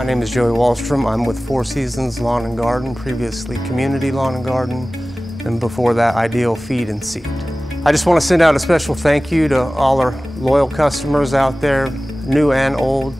My name is Joey Wallstrom. I'm with Four Seasons Lawn and Garden, previously Community Lawn and Garden, and before that, Ideal Feed and Seed. I just want to send out a special thank you to all our loyal customers out there, new and old.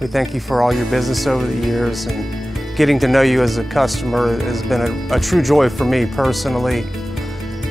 We thank you for all your business over the years and getting to know you as a customer has been a, a true joy for me personally.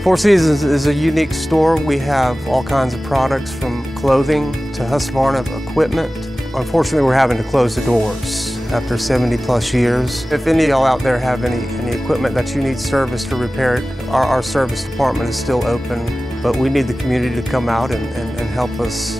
Four Seasons is a unique store. We have all kinds of products from clothing to Husqvarna equipment. Unfortunately, we're having to close the doors after 70 plus years. If any of y'all out there have any, any equipment that you need service to repair it, our, our service department is still open, but we need the community to come out and, and, and help us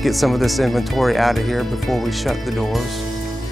get some of this inventory out of here before we shut the doors.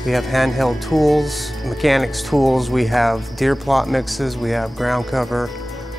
We have handheld tools, mechanics tools, we have deer plot mixes, we have ground cover,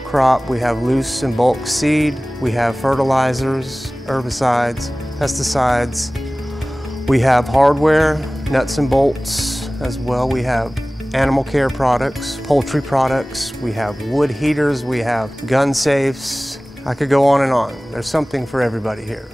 crop, we have loose and bulk seed, we have fertilizers, herbicides, pesticides, we have hardware, nuts and bolts as well. We have animal care products, poultry products, we have wood heaters, we have gun safes. I could go on and on. There's something for everybody here.